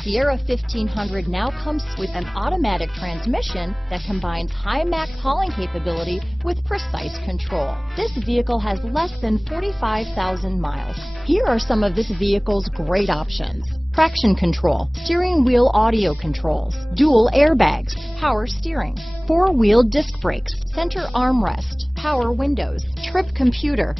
Sierra 1500 now comes with an automatic transmission that combines high max hauling capability with precise control. This vehicle has less than 45,000 miles. Here are some of this vehicle's great options. Traction control, steering wheel audio controls, dual airbags, power steering, four-wheel disc brakes, center armrest, power windows, trip computer,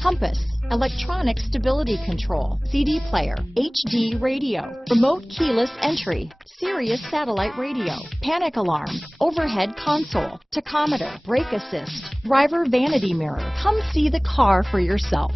compass, electronic stability control, CD player, HD radio, remote keyless entry, Sirius satellite radio, panic alarm, overhead console, tachometer, brake assist, driver vanity mirror. Come see the car for yourself.